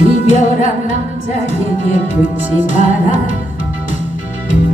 이별한 남자에게 묻지 마라.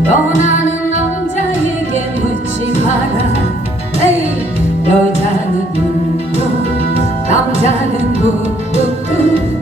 떠나는 남자에게 묻지 마라. 에이 여자는 누구 남자는 누구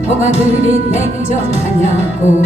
뭐가 그리 냉정하냐고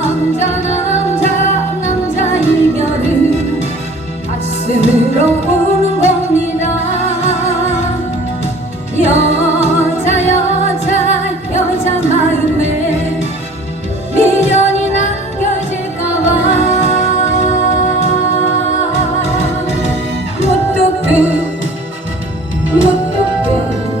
무뚝뚝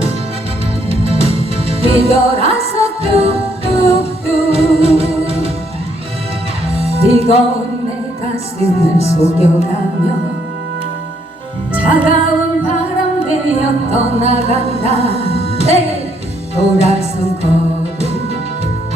뒤돌아서 뚝뚝뚝. 뜨거운 내 가슴을 속여가며 차가운 바람 되어 떠나간다. 내 돌아선 걸음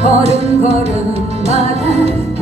걸음 걸음마다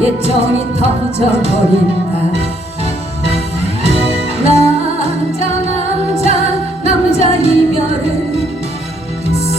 예정이 터져버린다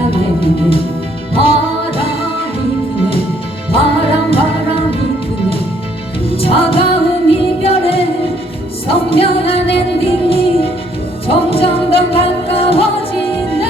내리는 바람이 부네 바람 바람이 부네 차가운 이별에 선명한 엔딩이 점점 더 가까워지네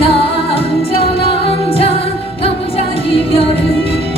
남자 남자 남자 이별은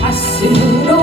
가슴으로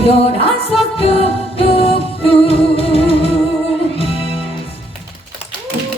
뒤돌아서 뚝뚝뚝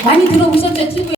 많이 들어보셨죠? TV